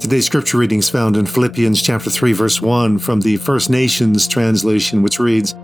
Today's scripture reading is found in Philippians chapter 3 verse 1 from the First Nations translation which reads,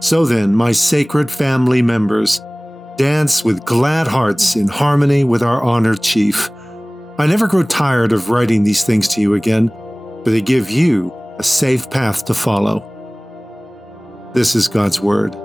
"So then, my sacred family members, dance with glad hearts in harmony with our honored chief." I never grow tired of writing these things to you again, but they give you a safe path to follow. This is God's Word.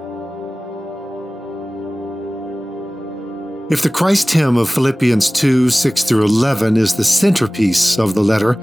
If the Christ hymn of Philippians 2 6 through 11 is the centerpiece of the letter,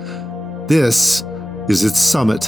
this is its summit.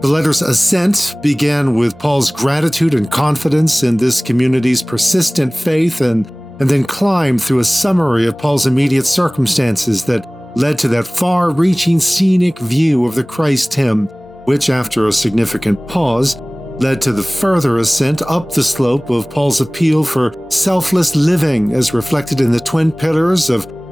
The letter's ascent began with Paul's gratitude and confidence in this community's persistent faith and and then climbed through a summary of Paul's immediate circumstances that led to that far reaching scenic view of the Christ hymn, which, after a significant pause, led to the further ascent up the slope of Paul's appeal for selfless living, as reflected in the twin pillars of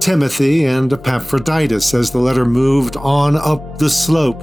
Timothy and Epaphroditus as the letter moved on up the slope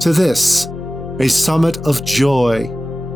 to this, a summit of joy,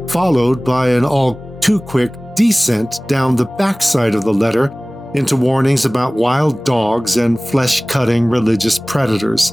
followed by an all too quick descent down the backside of the letter into warnings about wild dogs and flesh cutting religious predators.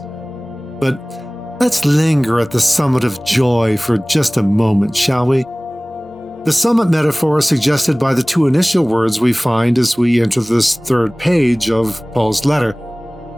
But let's linger at the summit of joy for just a moment, shall we? The summit metaphor is suggested by the two initial words we find as we enter this third page of Paul's letter.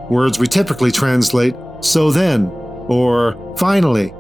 Words we typically translate, so then, or finally,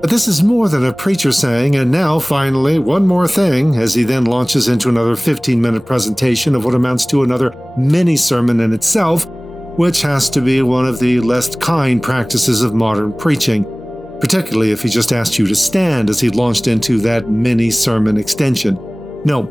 but this is more than a preacher saying, and now, finally, one more thing, as he then launches into another 15 minute presentation of what amounts to another mini sermon in itself, which has to be one of the less kind practices of modern preaching, particularly if he just asked you to stand as he launched into that mini sermon extension. No,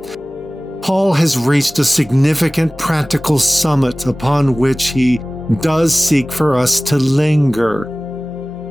Paul has reached a significant practical summit upon which he does seek for us to linger.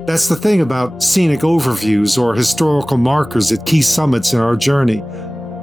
That's the thing about scenic overviews or historical markers at key summits in our journey.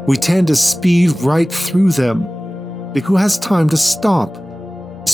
We tend to speed right through them. But who has time to stop?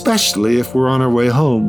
Especially if we're on our way home.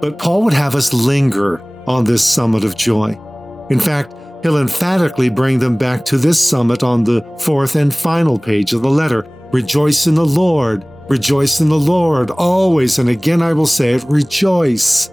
But Paul would have us linger on this summit of joy. In fact, he'll emphatically bring them back to this summit on the fourth and final page of the letter. Rejoice in the Lord. Rejoice in the Lord. Always, and again I will say it, rejoice.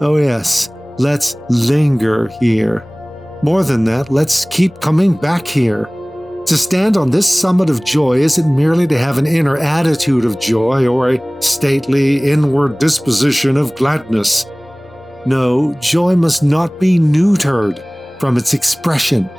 Oh, yes, let's linger here. More than that, let's keep coming back here. To stand on this summit of joy isn't merely to have an inner attitude of joy or a stately inward disposition of gladness. No, joy must not be neutered from its expression.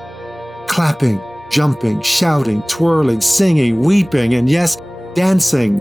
Clapping, jumping, shouting, twirling, singing, weeping, and yes, dancing.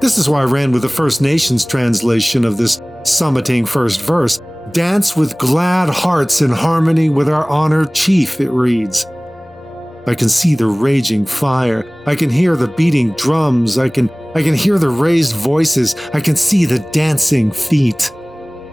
This is why I ran with the First Nations translation of this summiting first verse, Dance with glad hearts in harmony with our honored chief, it reads. I can see the raging fire. I can hear the beating drums. I can I can hear the raised voices. I can see the dancing feet.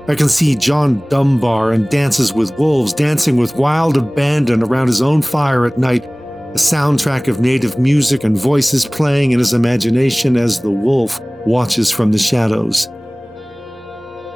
I can see John Dunbar and Dances with Wolves dancing with wild abandon around his own fire at night, a soundtrack of native music and voices playing in his imagination as the wolf watches from the shadows.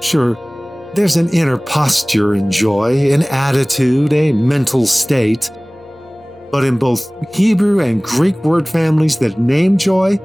Sure, there's an inner posture in joy, an attitude, a mental state. But in both Hebrew and Greek word families that name joy,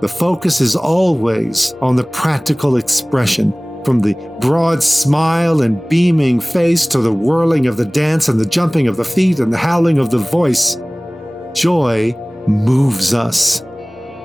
the focus is always on the practical expression, from the broad smile and beaming face to the whirling of the dance and the jumping of the feet and the howling of the voice. Joy moves us.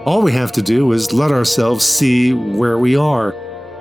All we have to do is let ourselves see where we are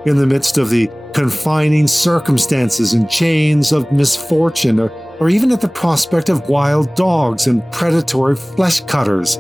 in the midst of the confining circumstances and chains of misfortune, or, or even at the prospect of wild dogs and predatory flesh cutters.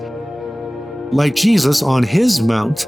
like Jesus on his mount,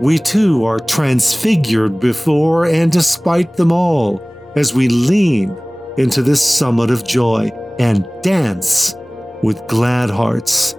we too are transfigured before and despite them all as we lean into this summit of joy and dance with glad hearts.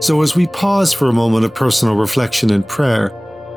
So, as we pause for a moment of personal reflection and prayer,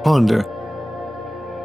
ponder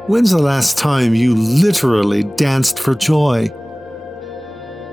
when's the last time you literally danced for joy?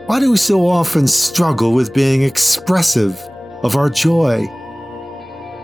Why do we so often struggle with being expressive of our joy?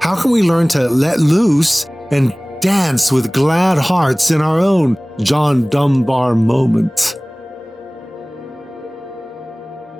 How can we learn to let loose and dance with glad hearts in our own John Dunbar moment?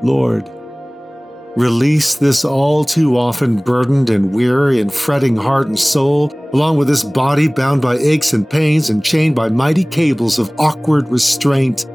Lord, release this all too often burdened and weary and fretting heart and soul, along with this body bound by aches and pains and chained by mighty cables of awkward restraint,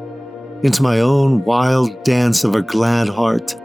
into my own wild dance of a glad heart,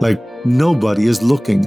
like nobody is looking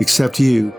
except you.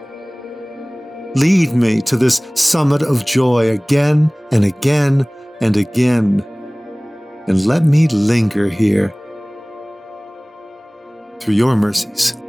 Lead me to this summit of joy again and again and again, and let me linger here through your mercies.